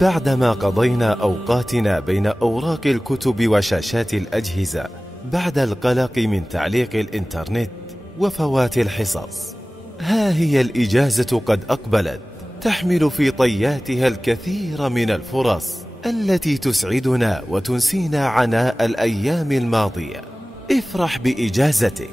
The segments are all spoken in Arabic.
بعدما قضينا أوقاتنا بين أوراق الكتب وشاشات الأجهزة بعد القلق من تعليق الإنترنت وفوات الحصص. ها هي الإجازة قد أقبلت تحمل في طياتها الكثير من الفرص التي تسعدنا وتنسينا عناء الأيام الماضية. افرح بإجازتك.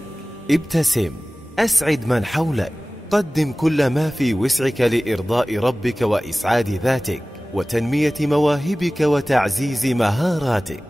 ابتسم. أسعد من حولك. قدم كل ما في وسعك لإرضاء ربك وإسعاد ذاتك. وتنمية مواهبك وتعزيز مهاراتك.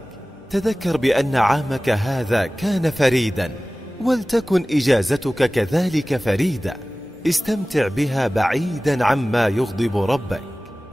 تذكر بأن عامك هذا كان فريدا ولتكن إجازتك كذلك فريدة استمتع بها بعيدا عما يغضب ربك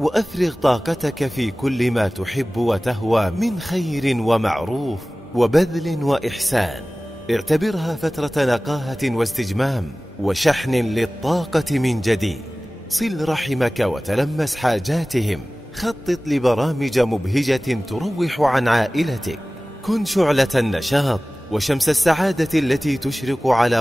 وأفرغ طاقتك في كل ما تحب وتهوى من خير ومعروف وبذل وإحسان. اعتبرها فترة نقاهة واستجمام وشحن للطاقة من جديد. صل رحمك وتلمس حاجاتهم. خطط لبرامج مبهجة تروح عن عائلتك. كن شعلة النشاط وشمس السعادة التي تشرق على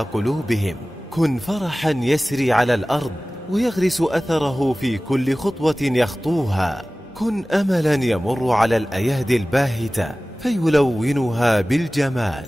قلوبهم. كن فرحا يسري على الأرض ويغرس أثره في كل خطوة يخطوها. كن أملا يمر على الأيادي الباهتة فيلونها بالجمال.